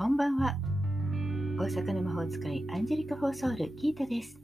こんばんは。大阪の魔法使いアンジェリカ・フォーソールギータです。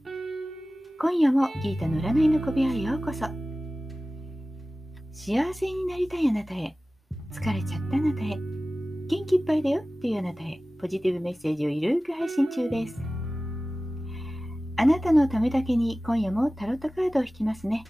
今夜もギータの占いの小部屋へようこそ。幸せになりたいあなたへ、疲れちゃったあなたへ、元気いっぱいだよっていうあなたへ、ポジティブメッセージをゆるく配信中です。あなたのためだけに今夜もタロットカードを引きますね。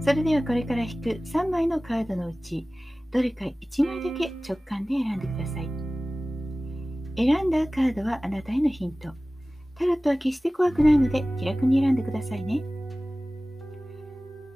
それではこれから引く3枚のカードのうち、どれか1枚だけ直感で選んでください。選んだカードはあなたへのヒント。タロットは決して怖くないので気楽に選んでくださいね。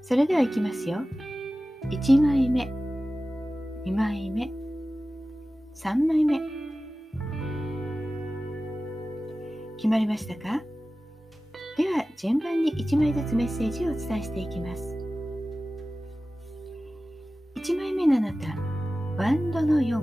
それではいきますよ。1枚目、2枚目、3枚目。決まりましたか？では順番に1枚ずつメッセージをお伝えしていきます。1枚目のあなた、バンドの4、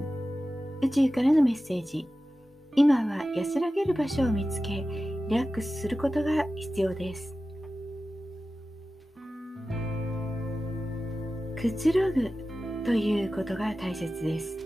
宇宙からのメッセージ。今は安らげる場所を見つけ、リラックスすることが必要です。くつろぐということが大切です。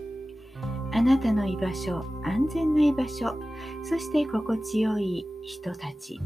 あなたの居場所、安全な居場所、そして心地よい人たち。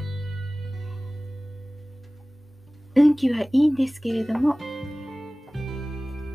運気はいいんですけれども、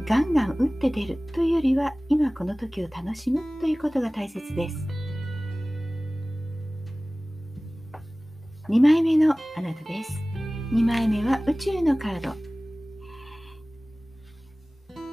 ガンガン打って出るというよりは今この時を楽しむということが大切です2枚目のあなたです。2枚目は宇宙のカード。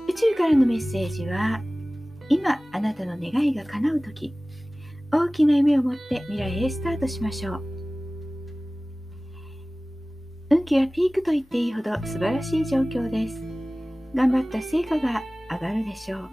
宇宙からのメッセージは今あなたの願いが叶う時。大きな夢を持って未来へスタートしましょう。運気はピークと言っていいほど素晴らしい状況です。頑張った成果が上がるでしょう。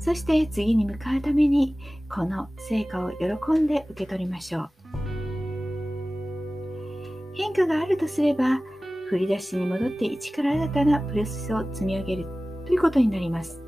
そして次に向かうためにこの成果を喜んで受け取りましょう。変化があるとすれば振り出しに戻って一から新たなプロセスを積み上げるということになります。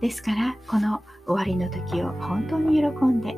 ですからこの終わりの時を本当に喜んで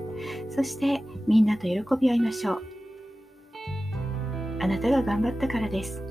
そしてみんなと喜び合いましょう。あなたが頑張ったからです。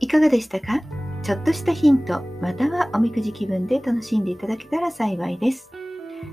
いかがでしたか？ちょっとしたヒント、またはおみくじ気分で楽しんでいただけたら幸いです。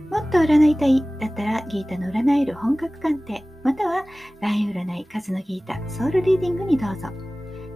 もっと占いたいだったらギータの占える本格鑑定、または LINE 占い数のギータソウルリーディングにどうぞ。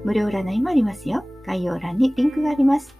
無料占いもありますよ。概要欄にリンクがあります。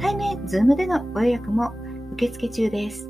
対面、Zoom でのご予約も受付中です。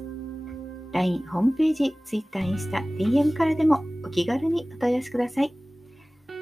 LINE、ホームページ、Twitter、インスタ、DM からでもお気軽にお問い合わせください。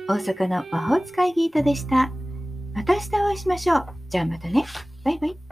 大阪の魔法使いギータでした。また明日お会いしましょう。じゃあまたね。バイバイ。